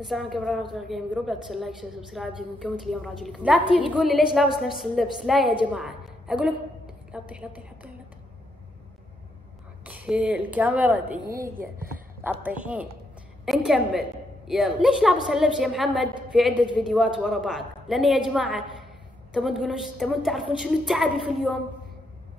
السلام عليكم ورحمة الله gym group لا تنسوا like share subscribe جيكم comment اليوم راجع لكم. لا تيجي تقول لي ليش لابس نفس اللبس؟ لا يا جماعة. أقول لك لا تطيح لا تطيح لا تطيح لا تطيح. okay الكاميرا دقيقة. لا تطيحين. نكمل. يلا. ليش لابس هاللبس يا محمد؟ في عدة فيديوهات ورا بعض. لأن يا جماعة تبون تقولون تبون تعرفون شنو تعبي في اليوم؟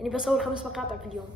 إني بصور خمس مقاطع في اليوم.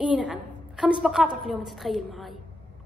إي نعم. خمس مقاطع في اليوم تتخيل معاي.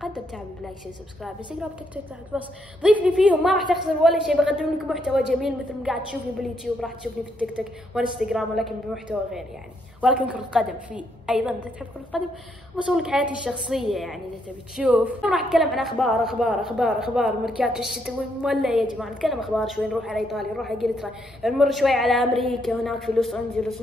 قدر تعبي ب like share subscribe انستغرام تيك توك تحت بس ضيفني فيهم ما راح تخسر ولا شيء. بقدم لك محتوى جميل مثل ما قاعد تشوفني باليوتيوب راح تشوفني في التيك توك والإنستغرام ولكن بمحتوى غير يعني. ولكن كرة قدم في أيضا. إذا تحب كرة قدم بصور لك حياتي الشخصية يعني إذا تبي تشوف. راح أتكلم عن أخبار أخبار أخبار أخبار ميركاتو الشتوي مولع يا جماعة نتكلم أخبار شوي نروح على إيطاليا نروح على إنجلترا. نمر شوي على أمريكا هناك في لوس أنجلوس.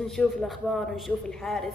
نشوف الأخبار نشوف الحارس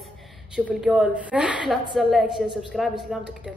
نشوف الجول. لا تنسى like share subscribe. انستغرام تيك توك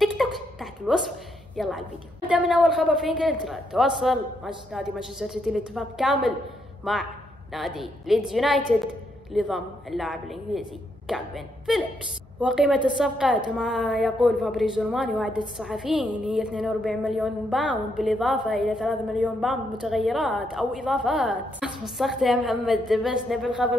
تيك توك تحت الوصف. يلا على الفيديو. نبدأ من أول خبر. في انجلترا توصل نادي مانشستر سيتي الاتفاق كامل مع نادي ليدز يونايتد. لضم اللاعب الإنجليزي كالفين فيليبس. وقيمة الصفقة كما يقول فابريزيو رومانو وعدة الصحفيين هي 42 مليون باوند بالإضافة إلى 3 مليون باوند متغيرات أو إضافات. مسخت يا محمد بس نبي الخبر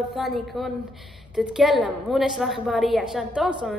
الثاني يكون تتكلم مو نشرة إخبارية عشان توصل.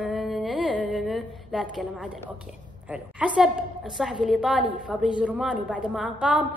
لا أتكلم عدل okay حلو. حسب الصحفي الإيطالي فابريزيو رومانو بعدما أقام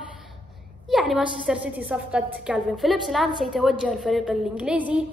يعني مانشستر سيتي صفقة كالفين فيليبس الآن سيتوجه الفريق الإنجليزي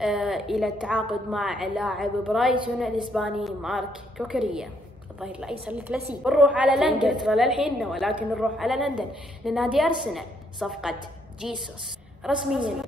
إلى التعاقد مع لاعب برايتون الإسباني مارك كوكوريا. الظهير الأيسر الكلاسيكي بنروح على لندن. للحين ولكن نروح على لندن. لنادي أرسنال. صفقة جيسوس. رسميا.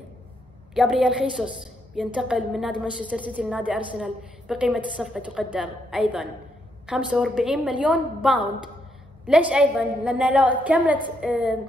جابرييل خيسوس ينتقل من نادي مانشستر سيتي لنادي أرسنال بقيمة الصفقة تقدر أيضا 45 مليون باوند. ليش أيضا؟ لأن لو كملت آه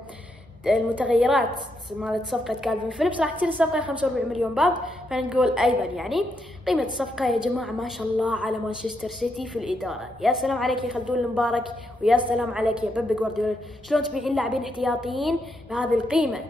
المتغيرات مالت صفقة كالفين فيليبس راح تصير الصفقة 45 مليون باوند فنقول أيضا يعني قيمة الصفقة يا جماعة ما شاء الله على مانشستر سيتي في الإدارة. يا سلام عليك يا خلدون المبارك ويا سلام عليك يا بيب جوارديولا. شلون تبيعين لاعبين احتياطيين؟ بهذه القيمة.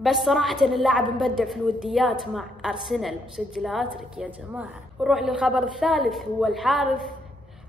بس صراحة اللاعب مبدع في الوديات مع أرسنال مسجل هاتريك يا جماعة. ونروح للخبر الثالث هو الحارث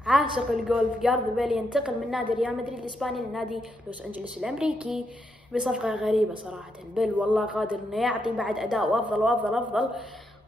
عاشق الجولف. جارد بيل ينتقل من نادي ريال مدريد الإسباني لنادي لوس أنجلوس الأمريكي بصفقة غريبة صراحة. بل والله قادر إنه يعطي بعد أداء وأفضل وأفضل افضل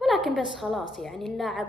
ولكن بس خلاص يعني اللاعب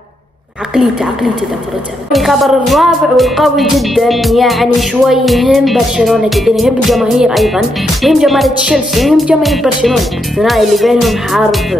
عقليته عقليته دمرته الخبر الرابع والقوي جدا يعني شوي يهم برشلونة جدا يهم الجماهير أيضا يهم جماهير تشيلسي يهم جماهير برشلونة. الثنائي اللي بينهم حرب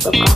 صفقات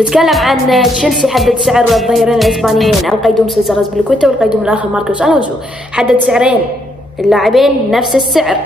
نتكلم عن تشيلسي حدد سعر الظهيرين الإسبانيين القيدوم سيزار اسبليكويتا والقيدوم الآخر ماركوس ألونسو. حدد سعرين اللاعبين نفس السعر.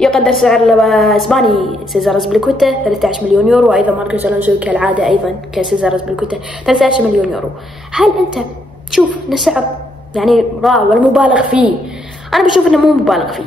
يقدر سعر الاسباني سيزار اسبليكويتا 13 مليون يورو وأيضا ماركوس الونسو كالعادة أيضا كسيزار اسبليكويتا 13 مليون يورو. هل أنت تشوف إن السعر يعني رائع ولا مبالغ فيه؟ أنا بشوف إنه مو مبالغ فيه.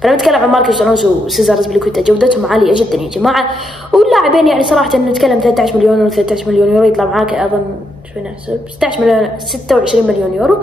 فلما نتكلم عن ماركوس الونسو وسيزار اسبليكويتا جودتهم عالية جدا يا جماعة. واللاعبين يعني صراحة نتكلم 13 مليون ولا 13 مليون يورو يطلع معاك أظن شوي نحسب 16 مليون 26 مليون يورو.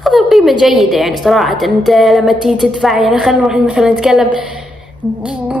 هذا قيمة جيدة يعني صراحة. أنت لما تيجي تدفع يعني خلينا نروح مثلا نتكلم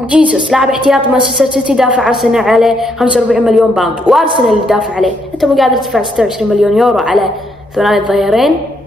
جيسوس لاعب احتياط مانشستر سيتي دافع أرسنال عليه 45 مليون باوند. وأرسنال اللي دافع عليه. أنت مو قادر تدفع 26 مليون يورو على ثنائي الظهيرين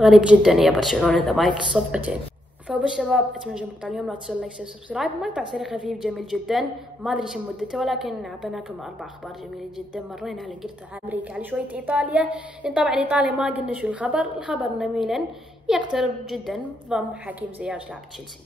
غريب جدا يا برشلونة إذا ما الصفقتين فبس شباب أتمنى عجبكم اليوم لا تنسوا like subscribe مقطع سريع خفيف جميل جدا. ما أدري شو مدته ولكن أعطيناكم أربع أخبار جميلة جدا. مرينا على انجلترا على أمريكا على شوية إيطاليا. طبعا إيطاليا ما قلنا شو الخبر. الخبر ان ميلان يقترب جدا. ضم حكيم زياش لاعب تشيلسي.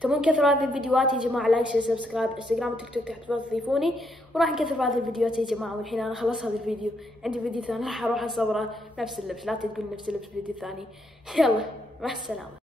تبون كثر هذه الفيديوهات يا جماعة like share subscribe انستغرام وتيك توك تحت تضيفوني. وراح نكثر هذه الفيديوهات يا جماعة والحين أنا خلصت هذا الفيديو. عندي فيديو ثاني راح أروح أصوره نفس اللبس لا تقول نفس اللبس فيديو ثاني. يلا مع السلامة.